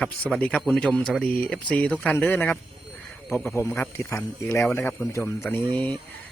ครับสวัสดีครับคุณผู้ชมสวัสดี FC ทุกท่านด้อนะครับพบกับผมครับทิศพันธ์อีกแล้วนะครับ คุณผู้ชมตอนนี้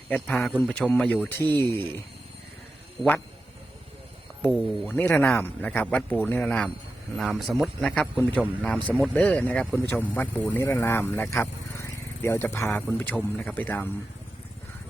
แอดพาคุณผู้ชมมาอยู่ที่วัดปู่นิรนามนะครับ วัดปู่นิรนามนามสมุทรนะครับคุณผู้ชมนามสมุทรเด้อนะครับ คุณผู้ชมวัดปู่นิรนามนะครับ เดี๋ยวจะพาคุณผู้ชมนะครับไปตาม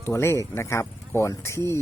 ตัวเลขนะครับก่อนที่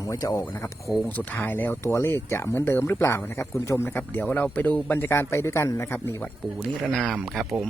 หวยจะออกนะครับ โค้งสุดท้ายแล้วตัวเลขจะเหมือนเดิมหรือเปล่านะครับ คุณผู้ชมนะครับ เดี๋ยวเราไปดูบรรยากาศไปด้วยกันนะครับนี่วัดปู่นิรนามครับผม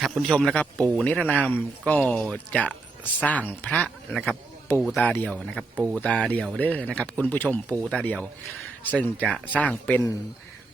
ครับคุณผู้ชมนะครับ ปู่นิรนามก็จะสร้างพระนะครับ ปู่ตาเดียวนะครับ ปู่ตาเดียวเด้อนะครับ คุณผู้ชมปู่ตาเดียว ซึ่งจะสร้างเป็น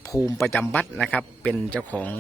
ภูมิประจำวัดนะครับ เป็นเจ้าของ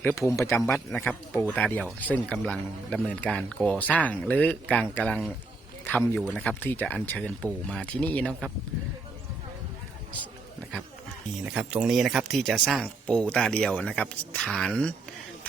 หรือภูมิประจำวัดนะครับ ปู่ตาเดียว ซึ่งกำลังดำเนินการก่อสร้างหรือกำลังกำลัง ทำอยู่นะครับ ที่จะอัญเชิญปู่มาที่นี่นะครับนะครับนี่นะครับตรงนี้นะครับที่จะสร้างปู่ตาเดียวนะครับ ฐาน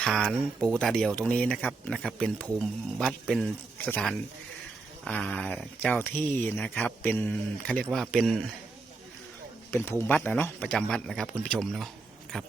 ฐานปู่ตาเดียวตรงนี้นะครับนะครับ เป็นภูมิวัดเป็นสถานเจ้าที่นะครับเป็นเขาเรียกว่าเป็นเป็นภูมิวัดนะเนาะประจำวัดนะครับ คุณผู้ชมเนาะครับ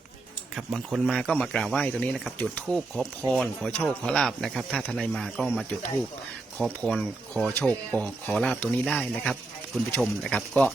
ครับบางคนมาก็มากราบไหว้ตรงนี้นะครับ จุดธูปขอพรขอโชคขอลาบนะครับ ถ้าทนายมาก็มาจุดธูป ขอพรขอโชคขอขอลาบตรงนี้ได้นะครับ คุณผู้ชมนะครับก็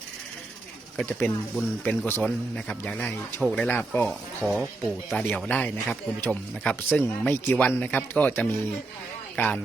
ก็จะเป็นบุญเป็นกุศลนะครับ อยากได้โชคได้ลาบก็ขอปู่ตาเดียวได้นะครับ คุณผู้ชมนะครับ ซึ่งไม่กี่วันนะครับก็จะมีการ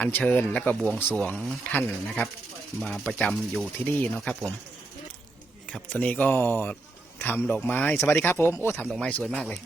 อัญเชิญและก็บวงสรวงท่านนะครับ มาประจำอยู่ที่นี่นะครับผม ครับตอนนี้ก็ทำดอกไม้สวัสดีครับผมโอ้ทำดอกไม้สวยมากเลย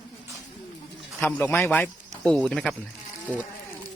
ทำดอกไม้ไว้ปู่ใช่ไหมครับ ปู่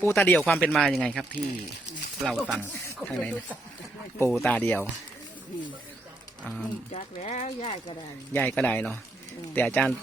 ปู่ตาเดียวความเป็นมายังไงครับ ที่เราฟังทางไหนนะปู่ตาเดียวอ่าจักแล้วยายก็ได้ใหญ่ก็ได้เนาะแต่อาจารย์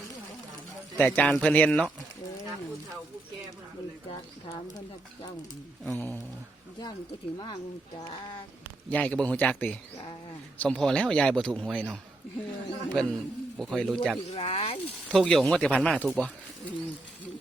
แต่อาจารย์เพิ่นเห็นเนาะเออมีจักถามเพิ่นทักเจ้าอ๋อเจ้ามันก็ถือมากจักยายก็เบิ่งหูจักติจ้าสมพอแล้วยายบ่ถูกหวยเนาะเพิ่นบ่ค่อยรู้จักอีหลายถูกอยู่งวดที่ผ่านมาถูกบ่อืม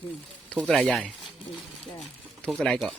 อืมถูกเท่าไหร่ยายอืมจ้า ถูกเท่าไหร่ก็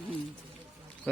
อืม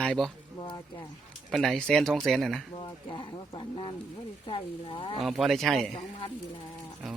ลายบ่บ่จ้าปานใดแสนสองแสนน่ะนะบ่จ้าว่าป่านนั้นบ่ได้ใส่อีหลาอ๋อพอได้ใช่สองพันอีหลาอ๋อ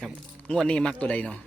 ครับงวดนี้มักตัวใดเนาะ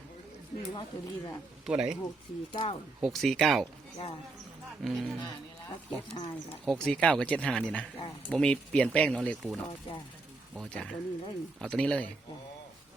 นี่ว่าตัวนี้ล่ะตัวใดหกสี่เก้าหกสี่เก้าจ้าอืมแล้วเจ็ดห้าล่ะหกสี่เก้ากับเจ็ดห้านี่นะจ้าบ่มีเปลี่ยนแป้งเนาะเลขปูบ่เนาะจ้าบ่จ้าตัวนี้เลยเอาตัวนี้เลย จ้า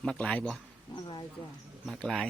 มักหลายบ่อะไรจ้ามักหลาย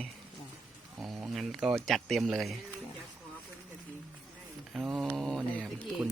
อ๋อ งั้นก็จัดเต็มเลยอ๋อเนี่ยครับคุณ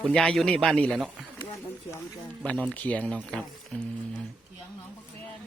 คุณยายอยู่นี่บ้านนี่แหละเนาะย่านน้ำเชียงจ้าบ้านนอนเคียงเนาะครับ อืม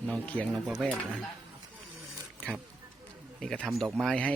น้องเคียงน้องประเวศนะครับ นี่ก็ทำดอกไม้ให้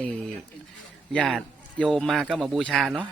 ญาติโยมมาก็มาบูชาเนาะ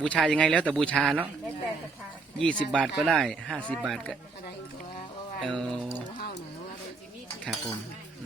บูชายังไงแล้วแต่บูชาเนาะได้แต่ศรัทธายี่สิบบาทก็ได้ห้าสิบบาทก็อะไรก็ว่าว่าเออเฮาหน่อยว่าได้ชีวิตครับผม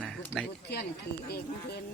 นะได้บุตรเทียนถือเด็กมันเพิ่น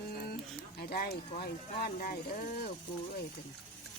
ให้ได้ขอให้ฟ้อนได้เด้อปู่เอ้ยเพิ่น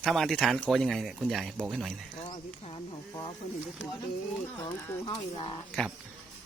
ถ้ามาอธิษฐานขอยังไงเนี่ยคุณยายบอกให้หน่อยนะขออธิษฐานของขอเพิ่นเห็นได้ถือเด็กของปู่เฮาอีหล่ะครับ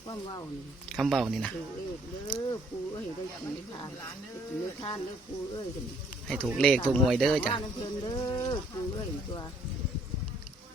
ความเว้านี่คำเบานี่นะถือเอกเด้อปู่เอ้ยได้กินได้ทานได้กินได้ทานเด้อปู่เอ้ยเพิ่น ให้ถูกเลขถูกหวยเด้อจ้ะว่าน้ำเพิ่นเด้อปู่เอ้ยตัว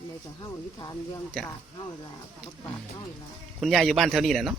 ในก็เฮาอธิษฐานเรื่องปากเฮาอีหล่ะกับปากเฮาอีหล่ะคุณยายอยู่บ้านแถวนี้แหละเนาะ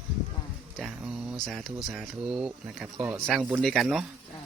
จ้าจ้าอ๋อสาธุสาธุนะครับ ก็สร้างบุญด้วยกันเนาะจ้า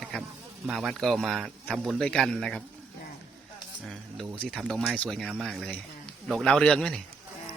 นะครับ มาวัดก็มาทำบุญด้วยกันนะครับจ้าอ่าดูสิทำดอกไม้สวยงามมากเลยจ้าดอกดาวเรืองไหมนี่จ้า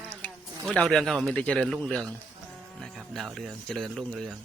โอ้ดาวเรืองครับมีแต่เจริญรุ่งเรืองนะครับ ดาวเรืองเจริญรุ่งเรือง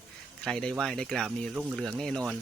ใครได้ไหว้ได้กราบมีรุ่งเรืองแน่นอน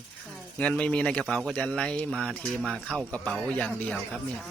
เงินไม่มีในกระเป๋าก็จะไหลมาเทมาเข้ากระเป๋าอย่างเดียวครับเนี่ย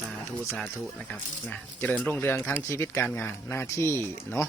สาธุสาธุนะครับนะเจริญรุ่งเรืองทั้งชีวิตการงานหน้าที่เนาะ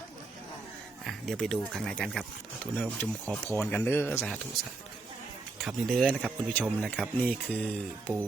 อะเดี๋ยวไปดูข้างในกันครับทุกท่านผู้ชมขอพรกันเด้อสาธุสาธุครับนี่เด้อนะครับคุณผู้ชมนะครับ นี่คือปู่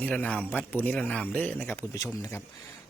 นิรนามวัดปู่นิรนามเด้อนะครับคุณผู้ชมนะครับ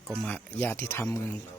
ก็มาญาติที่ท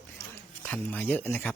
ำท่านมาเยอะนะครับ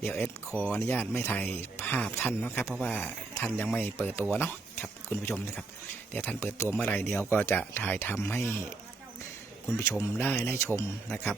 เดี๋ยวเอสขออนุญาตไม่ถ่ายภาพท่านนะครับ เพราะว่าท่านยังไม่เปิดตัวเนาะครับคุณผู้ชมนะครับ เดี๋ยวท่านเปิดตัวเมื่อไหร่เดี๋ยวก็จะถ่ายทำให้คุณผู้ชมได้ได้ชมนะครับ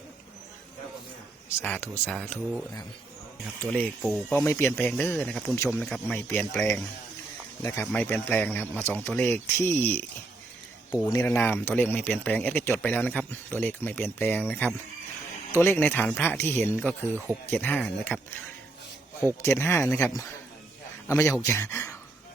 สาธุสาธุนะครับ นะครับตัวเลขปู่ก็ไม่เปลี่ยนแปลงเด้อนะครับคุณผู้ชมนะครับไม่เปลี่ยนแปลงนะครับไม่เปลี่ยนแปลงนะครับมาสองตัวเลขที่ปู่นิรนามตัวเลขไม่เปลี่ยนแปลงเอสก็จดไปแล้วนะครับ ตัวเลขก็ไม่เปลี่ยนแปลงนะครับ ตัวเลขในฐานพระที่เห็นก็คือหกเจ็ดห้านะครับหกเจ็ดห้านะครับเอาไม่ใช่หกจ้า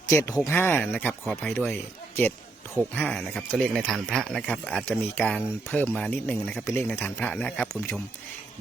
เจ็ดหกห้านะครับขออภัยด้วยเจ็ดหกห้านะครับตัวเลขในฐานพระนะครับ อาจจะมีการเพิ่มมานิดหนึ่งนะครับเป็นเลขในฐานพระนะครับคุณผู้ชม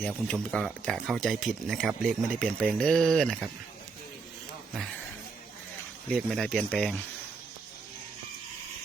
เดี๋ยวคุณชมก็จะเข้าใจผิดนะครับ เลขไม่ได้เปลี่ยนแปลงเด้อนะครับนะเลขไม่ได้เปลี่ยนแปลง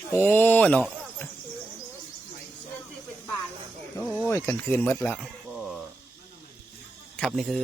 โอ้เนาะโอ้ยกันคืนมดแล้วครับนี่คือ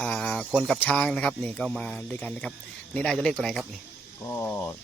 อ่าคนกับช้างนะครับ นี่ก็มาด้วยกันนะครับ นี่ได้ตัวเลขตัวไหนครับนี่ ก็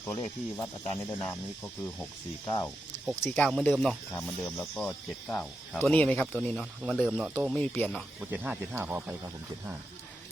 ตัวเลขที่วัดอาจารย์นิรนามนี้ก็คือหกสี่เก้าหกสี่เก้าเหมือนเดิมเนาะครับเหมือนเดิมแล้วก็เจ็ดเก้าครับตัวนี้ไหมครับตัวนี้เนาะเหมือนเดิมเนาะโต้ไม่มีเปลี่ยนเนาะเจ็ดห้าเจ็ดห้าขอไปครับผมเจ็ดห้า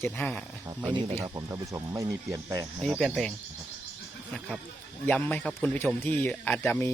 เจ็ดห้าครับไม่ตัวมีนี้เปลี่นะยนครับผมท่านผู้ชมไม่มีเปลี่ยนแปลงะครับไม่มีเปลี่ยนแปลงนะครับ ย้ำไหมครับคุณผู้ชมที่อาจจะมี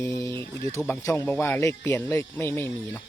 YouTube บางช่องบอกว่าเลขเปลี่ยนเลขไม่ไม่มีเนาะ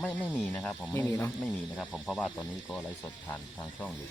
ไม่ไม่มีนะครับผมไม่มีเนอะ ไม่มีนะครับ ผมเพราะว่าตอนนี้ก็ไลฟ์สดผ่านทางช่องอยู่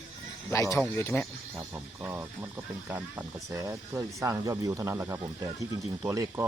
หลายช่องอยู่ใช่ไหมครับผมก็มันก็เป็นการปั่นกระแสเพื่อสร้างยอดวิวเท่านั้นแหละครับ ผมแต่ที่จริง ๆ ตัวเลขก็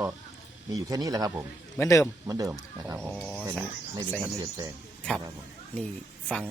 มีอยู่แค่นี้แหละครับ ผมเหมือนเดิม เหมือนเดิมนะครับผมอ๋อแค่นี้ไม่มีใส่การเปลี่ยนแปลงครับนะผม นี่ฟัง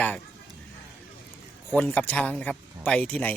จากคนกับช้างนะครับ ครับ ไปที่ไหน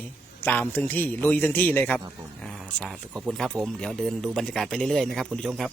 ตามถึงที่ลุยถึงที่เลยครับ ครับผม อ่าสาธุขอบคุณครับผม เดี๋ยวเดินดูบรรยากาศไปเรื่อยๆนะครับคุณผู้ชมครับ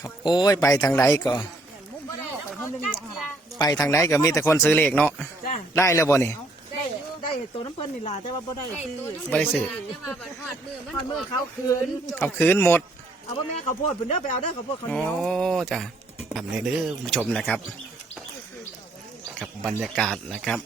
ครับ โอ้ย ไปทางไหนก็ ไปทางไหนก็มีแต่คนซื้อเลขเนาะจ้าได้แล้วบ่นี่ ได้ได้ตัวน้ำเพิ่นนี่ล่ะแต่ว่าบ่ได้ซื้อบ่ได้ซื้อทอดมือเขาคืน เอาคืนหมด เอาว่าแม่เขาวโพดเพิ่นเด้อไปเอาเด้อเขาวโพดเขาวเหโอ้นียว จ้ะทำเลยเด้อคุณผู้ชมนะครับ กับบรรยากาศนะครับ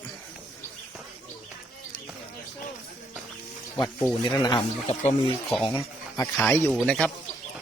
วัดปูนิรนามนะครับก็มีของมาขายอยู่นะครับ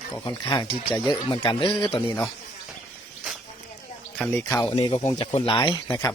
ก็ค่อนข้างที่จะเยอะเหมือนกันเด้อตอนนี้เนาะ คันเลเขาอันนี้ก็คงจะคนหลายนะครับ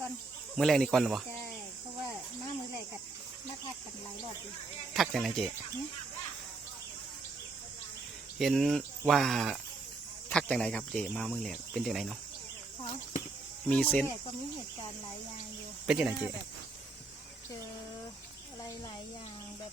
ก่อนเมื่อแรกนี่ก่อนเหรอใช่เพราะว่ามามือแรกกับมาทักกันหลายรอบอยู่ทักจากไหนเจเห็นว่าทักจากไหนครับเจมาเมื่อแรกเป็นจากไหนเนาะเพราะมีเซนอแรกก็มีเหตุการณ์หลายอย่างอยู่เป็นที่ไหนเจ๊ แบบเจออะไรหลายอย่างแบบ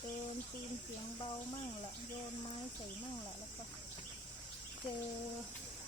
เดินตีนเสียงเบามั่งละโยนไม้ใส่มั่งละแล้วก็ เจอ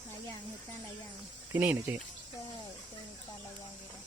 หลายอย่างเหตุการณ์หลายอย่างที่นี่นะเจใช่เจอเหตุการณ์หลายอย่างอยู่นะ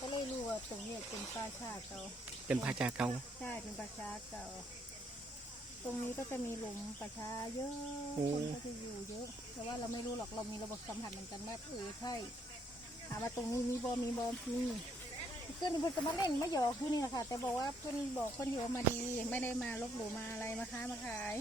ก็เลยรู้ว่าตรงเนี้ยเป็นป่าชาเก่าเป็นพระจาเก่าใช่เป็นป่าช้าเก่า ตรงนี้ก็จะมีหลุมป่าช้าเยอะโอ้คนก็จะอยู่เยอะ แต่ว่าเราไม่รู้หรอกเรามีระบบสัมผัสเหมือนกันว่าเออใช่ถามว่าตรงนี้มีบอมีบอมีเพื่อนเพื่อนจะมาเล่นมาหยอกคือนี่แหละค่ะ แต่บอกว่าเพื่อนบอกคนอยู่ว่ามาดี ไม่ได้มาลบหลู่มาอะไรมาค้ามาขาย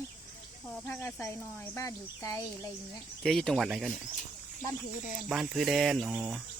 พอพักอาศัยหน่อยบ้านอยู่ไกลอะไรอย่างเงี้ยเจ๊อยู่จังหวัดอะไรกันเนี่ย บ้านผิวแดงบ้านพื้นแดน อ๋อ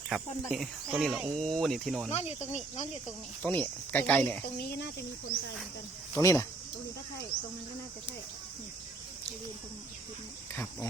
ครับคนบ้าน นี่ตรงนี้เหรอโอ้นี่ที่นอน นอนอยู่ตรงนี้นอนอยู่ตรงนี้ตรงนี้ไกลๆเนี่ย ตรงนี้น่าจะมีคนตายเหมือนกัน ตรงนี้นะตรงนี้ก็ใช่ตรงนั้นก็น่าจะใช่นี่บริเวณตรงนี้จุดนี้ครับ อ๋อ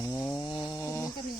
ตรงนี้ก็มี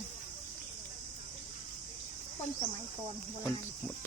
คนสมัยก่อนโบคนราณ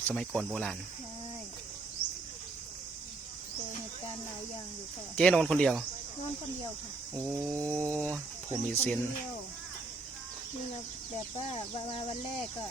สมัยก่อนโบราณ ใช่เจอเหตุการณ์หลายอย่างอยู่ค่ะเจ๊นอนคนเดียว นอนคนเดียวค่ะโอ้ผมมีเซนส์คดียวนี่เราแบบว่าวันวันแรกก็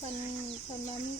คนคนมามี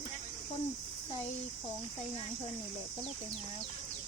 คนใส่ของใส่หยังเพิ่นนี่แหละก็เลยไปหา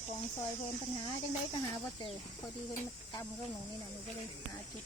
ของซอยเพิ่นปัญหาจังได้ก็หาว่าเจอพอดีเพิ่นมาตำก็หนูนี่นะหนูก็เลยหาจุด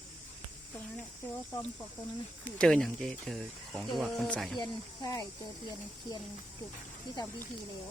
ตรงนั้นแหละตัวซอมปลอกตรงนั้นยู่เจออย่างเจ๊เจอของที่ว่าคนใส่เทียนใช่เจอเทียนเทียนจุดที่ทำพิธีแล้ว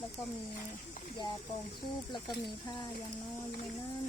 แล้วก็มียากองซูบแล้วก็มีผ้ายันน้อยอยู่ในนั้น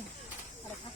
อะไรคะ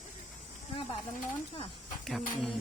ห้าบาทร้อนๆค่ะครับมีอืม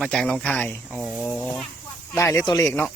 มาจากหน้องคายอ๋อได้เลยตัวเลขเนาะ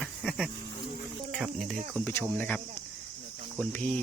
ครับนี่คือคุณผู้ชมนะครับ คุณพี่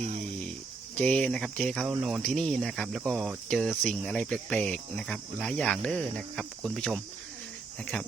เจนะครับ เจเขานอนที่นี่นะครับ แล้วก็เจอสิ่งอะไรแปลกๆนะครับ หลายอย่างเด้อนะครับ คุณผู้ชมนะครับ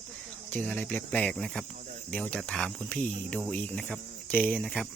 เจออะไรแปลกๆนะครับ เดี๋ยวจะถามคุณพี่ดูอีกนะครับ เจนะครับ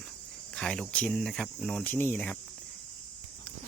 ขายลูกชิ้นนะครับ นอนที่นี่นะครับ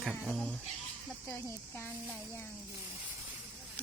ครับอ๋อมาเจอเหตุการณ์หลายอย่างอยู่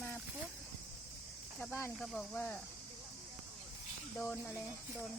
มาปุ๊บชาวบ้านเขาบอกว่า โดนอะไรนะโดน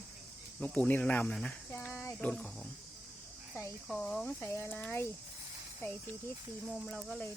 หลุงปู่นิรนามนะนะใช่โดนของ ใส่ของใส่อะไร ใส่สีทิศสีมุมเราก็เลย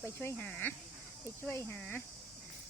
ไปช่วยหา ไปช่วยหา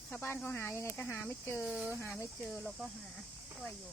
ชาวบ้านเขาหายังไงก็หาไม่เจอ หาไม่เจอเราก็หาช่วยอยู่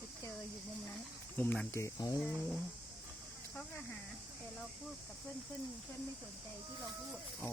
ไปเจออยู่มุมนั้นมุมนั้นเจโอ้เขาก็หา แต่เราพูดกับเพื่อนเพื่อนเพื่อนไม่สนใจที่เราพูดโอ้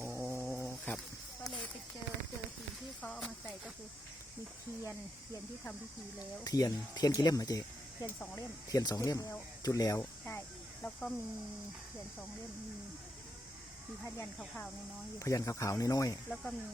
ครับ ก็เลยไปเจอเจอสิ่งที่เขาเอามาใส่ก็คือมีเทียนเทียนที่ทำพิธีแล้ว เทียนเทียนกี่เล่มอะเจเทียนสองเล่มเทียนสองเล่ม แล้วจุดแล้ว ใช่แล้วก็มีเทียนสองเล่มมีมีพัดยันขาวๆน้อยๆอยู่พยันขาวๆน้อยแล้วก็มี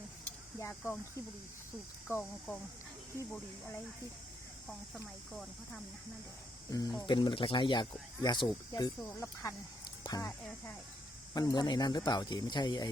ยากองขี้บุหรี่สูบกองกองขี้บุหรี่อะไรที่ ของสมัยก่อนเขาทำนะนั่นแหละๆอืมกองเป็นคล้ายๆยายาสูบยาหรือ สูบละพันพัน ใช่เออใช่มันเหมือนไอ้นั่นหรือเปล่าจีไม่ใช่ไอ้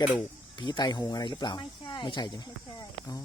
กระดูกผีตายโหงอะไรหรือเปล่า ไม่ใช่ไม่ใช่ใช่ไหม ไม่ใช่ อ๋อ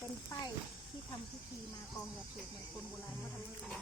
เป็นไส้ที่ทำพิธีมากองยาสูบเหมือนคนโบราณเขาทำพิธีมา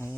อ๋อ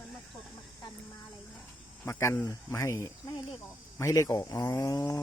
มันมากดมากันมาอะไรเงี้ยมากันมาให้ไม่ให้เรียกออกไม่ให้เลขออกอ๋อ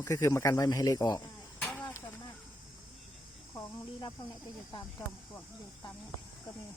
ก็คือมากันไว้ไม่ให้เลขออก ใช่เพราะว่าส่วนมาก ของลี้ลับพวกนี้ยจะอยู่ตามจอมปลวกอยู่ตามเนี้ยก็มี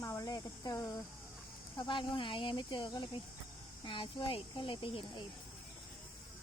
มาวันแรกก็เจอชาวบ้านเขาหายไงไม่เจอก็เลยไปหาช่วยก็เลยไปเห็นไอ้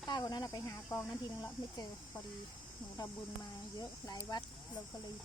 ป้าคนนั้นไปหากองนั้นทิ้งแล้วไม่เจอพอดีหนูทำบุญมาเยอะหลายวัดเราก็เลย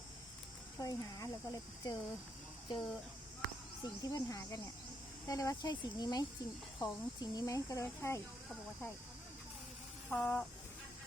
ช่วยหาเราก็เลยเจอเจอสิ่งที่มันหากันเนี่ยก็เลยว่าใช่สิ่งนี้ไหมสิ่งของสิ่งนี้ไหมก็เลยว่าใช่เขาบอกว่าใช่ พอ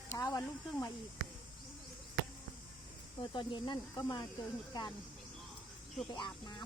เช้าวันรุ่งขึ้นมาอีก ออตอนเย็นนั่นก็มาเจอเหตุการณ์คือไปอาบน้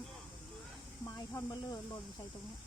ำไม้ท่อนเบลเลอร์หล่นใส่ตรงเนี้ย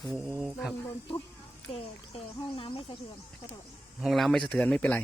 โอ้หครัล่บ นหล่นตุ๊บแต่แต่ห้องน้ำไม่สะเทือนก็โดดห้องน้ำไม่สะเทือนไม่เป็นไร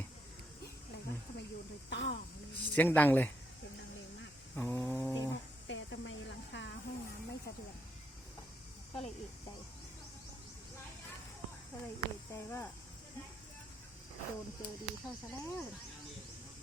อะไรวะทำไมโยนเลยต้องเลยเสียงดังเลยเสียงดังเร็วมาก อ๋อแต่แต่ทำไมหลังคาห้องน้ำไม่สะเทือน ก็เลยเอกใจ ก็เลยเอกใจว่าโดนเจอดีเข้าซะแล้ว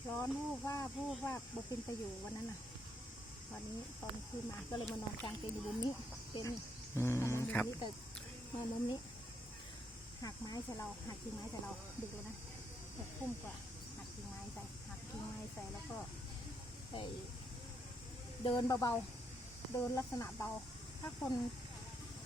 ร้อนวูบว่าบวูบว่าบบเป็นประโยชน์วันนั้นน่ะวันนี้ตอนคืนมาก็เลยมานอนกลางเต็นท์อยู่บนนี้เต็นท์นี่อืมานอมนครับมุมนี้แต่มามุมนี้หักไม้ใส่เราหักกิ่งไม้ใส่เราดึกแล้วนะแต่พุ่มกว่าหักกิ่งไม้ใส่หักกิ่งไม้ใส่แล้วก็ไอเดินเบาๆเดินลักษณะเบา ถ้าคน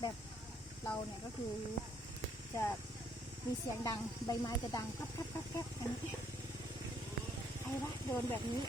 แบบเราเนี่ยก็คือจะมีเสียงดังใบไม้จะดังพับพับพับพับอย่างนี้ ไอ้วะเดินแบบนี้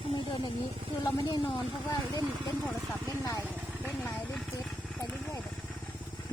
ทำไมเดินแบบนี้ คือเราไม่ได้นอนเพราะว่าเล่นเล่นโทรศัพท์เล่นไลน์เล่นไลน์เล่นเฟซไปเรื่อยๆแบบ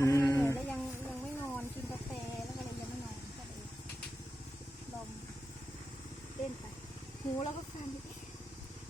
อืมแล้วยังยังไม่นอนกินกาแฟแล้วก็เลยยังไม่นอนก็เลยลองเล่นไปหูเราก็ฟังดิ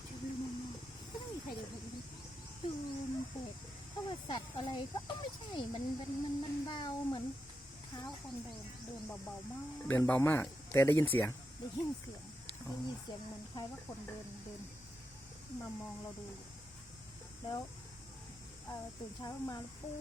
ชื่อมันก็ไม่มีใครเดินไปดูดูมันแปลกเพราะว่าสัตว์อะไรก็เอ้าไม่ใช่มันมันมันมันเบาเหมือนเท้าคนเดินเดินเบาๆมาก เดินเบามาก แต่ได้ยินเสียง มามองเราดู แล้วตื่นเช้ามาแล้วปู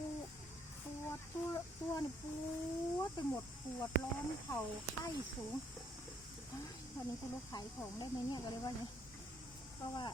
ปวดตัวตัวนี่ปวดไปหมดปวดร้อนเข่าไข้สูงวันนี้จะลุกขายของได้ไหมเนี่ยก็เลยว่าไงเพราะว่า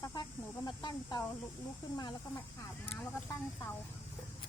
สักพักหนูก็มาตั้งเตาลุกลุกขึ้นมาแล้วก็มาอาบน้ำแล้วก็ตั้งเตา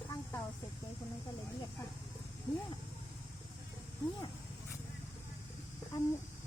ตั้งเตาเสร็จเลยคนนั้นก็เลยเรียกว่าเนี่ยเนี่ยอัน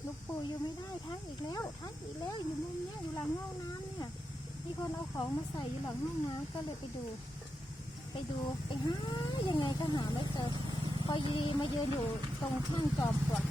ลูกปู่อยู่ไม่ได้ทักอีกแล้วทักอีกแล้วอยู่มุมเนี้ยอยู่หลังห้องน้ำเนี่ยมีคนเอาของมาใส่อยู่หลังห้องน้ำก็เลยไปดู ไปดูไปหายังไงก็หาไม่เจอพอยีมายืนอยู่ตรงข้างจอมปลวก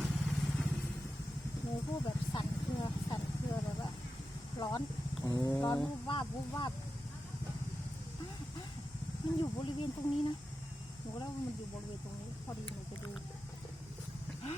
หนูพูดแบบสั่นเครือสั่นเครือแบบว่าร้อนอ๋ร้อนอวูบวาบวูบวาบอ้าอ้ามันอยู่บริเวณตรงนี้นะหนูก็แล้วามันอยู่บริเวณตรงนี้ พอดีหนูไปดูอ้า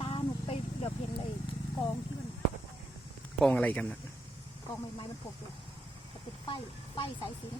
ตาหนูไปเดี๋ยวเห็นเลยกองที่มัน กองอะไรกันนะกองใบไม้มันปกอยู่จะติดป้ายป้ายสายสิน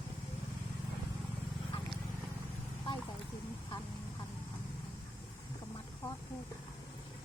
ป้ายสายสินพันพันพันก็มัดข้อทูก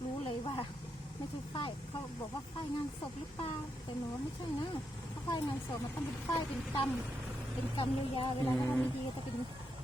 รู้เลยว่า ไม่ใช่ป้ายเขาบอกว่าป้ายงานศพหรือเปล่าแต่หนูไม่ใช่นะเพราะป้ายงานศพมันต้องเป็นป้ายเป็นกำเป็นกำยาวๆเวลาเราทำพิธีก็จะเป็น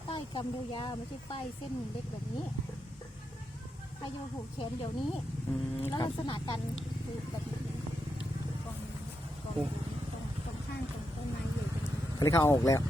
ป้ายกำยาวๆไม่ใช่ป้ายเส้นเล็กแบบนี้ป้ายโยผูกแขนเดี๋ยวนี้ แล้วครับลักษณะการคือแบบนี้กองกอง โอ้ ตรงตรงข้างตรงต้นไม้อยู่อันนี้เขาเอาออกแล้ว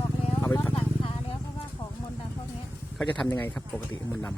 ออกแล้วเอาไปลดทำหลังคาแล้วเพราะว่าของมนต์ดำพวกเนี้ยเขาจะทำยังไงครับ ปกติมนต์ด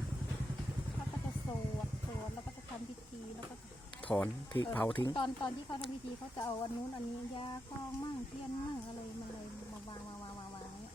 เขาก็จะสวดสวดแล้วก็จะทำพิธีแล้วก็ำถอนที่เผาทิ้ง ตอนตอนที่เขาทำพิธีเขาจะเอาอันนู้นอันนี้ยาคลองมั่งเทียนมั่งอะไรมาเลยมาวางมาวางมาวางเนี่ย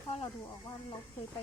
เพราะเราดูออกว่าเราเคยไป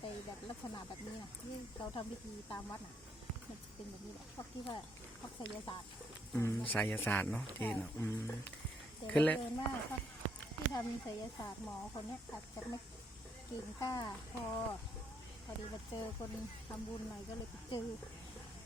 ไปแบบลักษณะแบบนี้นะที่เราทำพิธีตามวัดน่ะมันจะเป็นแบบนี้แหละพวกที่ว่าพวกไสยศาสตร์ อืมไสยศาสตร์เนาะที่เนาะอืม แต่ขึ้นแล้วบังเอิญว่าพวกที่ทำศิลศาสตร์หมอคนเนี้ยอาจจะไม่เก่งกล้า พอพอดีมาเจอคนทำบุญหน่อยก็เลยไปเจอ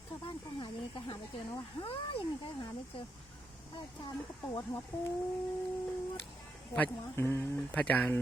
ชาวบ้านเขาหายังไงก็หาไม่เจอนะว่าหายังไงก็หาไม่เจอพระอาจารย์มันก็ปวดหัวปวดปพระวดหัวอืมพระอาจารย์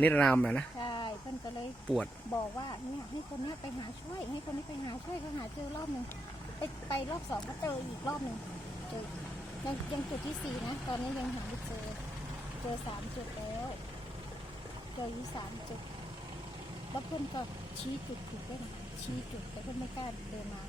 นิรนามอะนะใช่เพิ่นก็เลย ปวด บอกว่าเนี่ยให้คนเนี้ยไปหาช่วยให้คนนี้ไปหาช่วยเขาหาเจอรอบหนึ่งไปไปรอบสองก็เจออีกรอบหนึ่ง เจอยังยังจุดที่สี่นะ ตอนนี้ยังหาไม่เจอ เจอสามจุดแล้วเจออยู่สามจุด แล้วเพื่อนก็ชี้จุดถูกด้วยนะชี้จุดแต่เพื่อนไม่กล้าเดินมา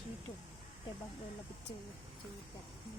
ชี้จุด แต่บังเอิญเราไปเจอเจอแบบนี้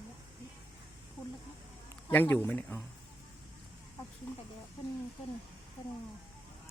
คุณนะครับยังอยู่ไหมเนี่ยอ๋อเอาชิ้นไปเดียวเพื่อนเพื่อนเพื่อน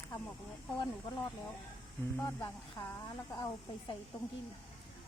ทำออกเลยเพราะว่าหนูก็รอดแล้วอืมรอดวางขาแล้วก็เอาไปใส่ตรงที่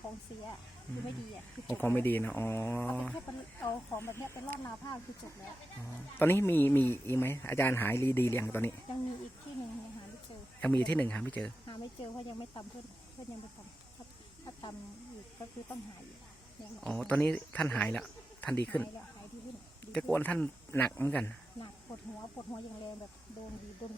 ของเสีย คือไม่ดีอะคือจโอ้บของไม่ดีนะอ๋อเอาไปแค่ไปเอาของแบบเนี้ยไปรอดราวผ้าคือจบแล้ว อ๋อตอนนี้มีมีอีกไหมอาจารย์หายดีดีหรือยังตอนนี้ยังมีอีกที่หนึ่งยังหาไม่เจอ ยังมีที่หนึ่งหาไม่เจอหาไม่เจอเพราะยังไม่ตำเพื่อนเพื่อนยังไม่ตำถ้าถ้าตำอีกก็คือต้องหายกยังไม่อ๋อตอนนี้ท่านหายแล้วท่านดีขึ้นหายแล้วหายดีขึ้นดีแต่ก่อนท่านหนักเหมือนกัน หนักปวดหัวปวดหัวอย่างแรงแบบโดนดีโดน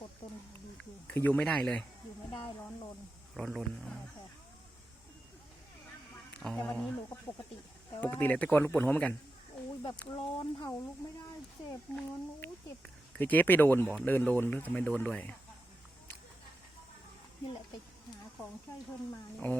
กดโดนดีคือคืออยู่ไม่ได้เลย อยู่ไม่ได้ร้อนรนร้อนรนอ๋อใช่ค่ะ อ๋อ แต่วันนี้หนูก็ปกติแต่ว่าปกติเลยแต่ก่อนลูกปวดหัวเหมือนกัน โอ้ยแบบร้อนเผาลุกไม่ได้เจ็บเหมือนโอ้ยเจ็บคือเจ๊ไปโดนบ่เดินโดนหรือทำไมโดนด้วย นี่แหละไปหาของช่วยเพิ่นมานี่อ๋อ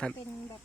ท่านเป็นแบบ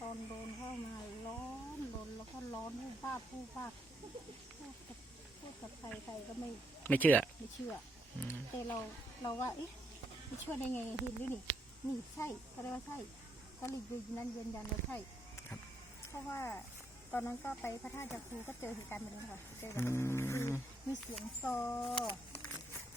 ตอนโดนเข้ามาร้อนร้อนแล้วก็ร้อนผู้ภาพผู้ภาพพูดกับพูดกับใครใครก็ไม่ไม่เชื่อไม่เชื่อ อืมแต่เราเราว่าเอ๊ะไม่เชื่อได้ไงเห็นด้วยนี่นี่ใช่ก็เลยว่าใช่ ก็เลยยืนยันยืนยันว่าใช่เพราะว่าตอนนั้นก็ไปพระธาตุจักรูก็เจอเหตุการณ์แบบนี้ค่ะเจอแบบอืนี้คือมมีเสียงโซ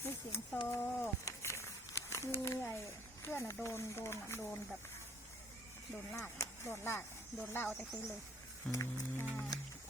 มีเสียงโซมีไอ้เพื่อนอะโดนโดนอะโดนแบบ โดนลากโดนลากโดนลากออกจากพื้นเลยอืมอ่า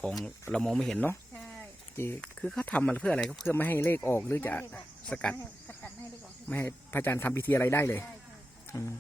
ของเรามองไม่เห็นเนาะใช่เจ๊คือเขาทำมันเพื่ออะไรก็เพื่อไม่ให้เลขออกหรือจะไม่ให้บอกสกัดไม่ให้สกัดไม่ให้ได้ก่อนไม่ให้พระอาจารย์ทำพิธีอะไรได้เลยใช่ใช่อืม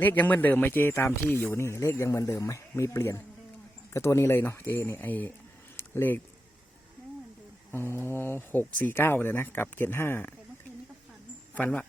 เลขยังเหมือนเดิมไหมเจตามที่อยู่นี่ เลขยังเหมือนเดิมไหมมีเปลี่ยนหมือนเดิมค่ะก็ตัวนี้เลยเนาะเจนี่ไอเลขไม่เหมือนเดิมค่ะอ๋อหกสี่เก้าเลยนะกับเจ็ดห้าแต่เมื่อคืนนี้ก็ฝันฟันว่า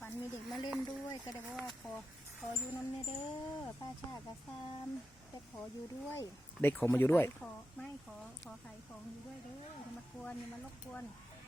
ฝันมีเด็กมาเล่นด้วย ก็เลยบอกว่าขอขออยู่น้ำเนเด้อป้าชาติป้าซามจะขออยู่ด้วยเด็กของมาอยู่ด้วยขอไม่ขอขอขายของอยู่ด้วยเด้ออย่ามากวนอย่ามารบกวน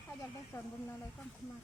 ถ้าอยากได้ส่วนบุญอะไรก็มา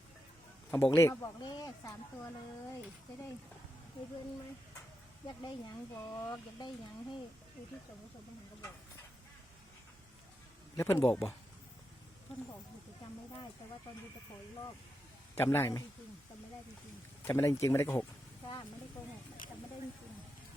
เขาบอกเลขมาบอกเลขสามตัวเลยจะได้ ให้เพื่อนมาอยากได้หยังบอกอยากได้หยังให้อุที่สมบุญสมบุญก็บอกแล้วเพื่อนบอกบอกเพื่อนบอกอยู่แต่จำไม่ได้ แต่ว่าตอนดูจะขออีกรอบจำได้ไหมจริงๆจำไม่ได้จริงจำไม่ได้จริงๆไม่ได้โกหกๆใช่ไม่ได้โกหกจำไม่ได้จริง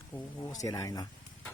โอ้เสียดายเนาะ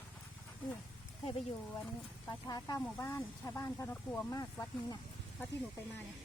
ๆนี่เคยไปอยู่วันป่าช้าเก้าหมู่บ้าน ชาวบ้านเขากลัวมากวัดนี้น่ะวัดที่หนูไปมาเนี่ย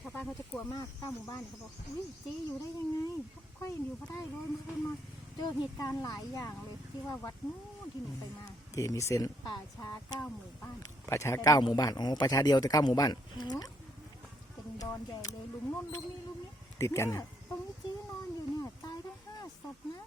ชาวบ้านเขาจะกลัวมากเก้าหมู่บ้านเนี่ยเขาบอกอุ้ยเจ๊อยู่ได้ยังไง ค่อยอยู่ก็ได้เลยไม่เคยมาเจอเหตุการณ์หลายอย่างเลยที่ว่าวัดนู้นที่หนูไปมาเจมีเซนส์ป่าช้าเก้าหมู่บ้านประชาเก้าหมู่บ้านอ๋อประชาเดียวแต่เก้าหมู่บ้านหือเป็นดอนใหญ่เลยหลุมนู่นหลุมนี้หลุมนี้ติดกันเยน่ะตรงนี้จี้นอนอยู่เนี่ยตายได้ห้าศพนะ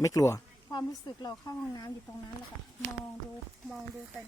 ไม่กลัว ความรู้สึกเราเข้าห้องน้ำอยู่ตรงนั้นแล้วก็มองดูมองดูแต่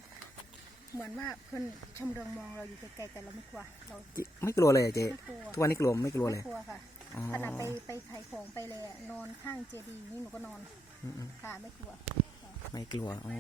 เหมือนว่าเพื่อนชำเรืองมองเราอยู่ไกลๆแต่เราไม่กลัวเราเจ๊ไม่กลัวเลยอะเจไม่กลัวทุกวันนี้กลัวไม่กลัวเลยไม่กลัวค่ะ อ๋อขณะไปไปขายของไปเลยอะนอนข้างเจดีย์นี่หนูก็นอนอืมค่ะไม่กลัวๆไม่กลัวอ๋อ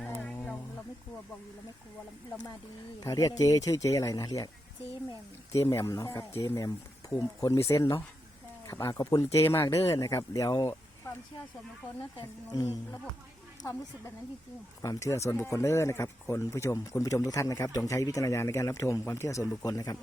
เราเราไม่กลัวบอกอยู่เราไม่กลัวเราเรามาดีถ้าเรียกเจ๊ชื่อเจ๊อะไรนะเรียกเจ๊แหมม เจ๊แหมมเนาะครับเจ๊แหมมภูมิคนมีเส้นส์เนาะใช่ครับอ่าขอบคุณเจ๊มากเด้อนะครับ เดี๋ยว ความเชื่อส่วนบุคคลนะแต่หนูอืม ระบบความรู้สึกแบบนั้นจริงความเชื่อส่วนบุคคลเด้อนะครับคนผู้ชมคุณผู้ชมทุกท่านนะครับจงใช้วิจารณญาณในการรับชมความเชื่อส่วนบุคคลนะครับ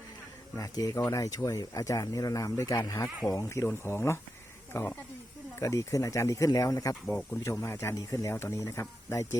นะเจก็ได้ช่วยอาจารย์นิรนามด้วยการหาของที่โดนของเนาะก็ๆก็ดีขึ้นแล้วก็ดีขึ้นอาจารย์ดีขึ้นแล้วนะครับ บอกคุณผู้ชมว่าอาจารย์ดีขึ้นแล้วตอนนี้นะครับ ได้เจ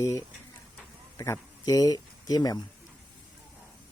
นะครับเจเจแหม่ม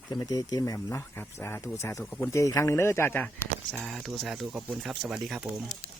เจะมาเจเจแหม่มเนาะครับสาธุสาธุขอบคุณเจอีกครั้งหนึ่งเด้อจ้าจ้าสาธุสาธุขอบคุณครับ สวัสดีครับผมครับ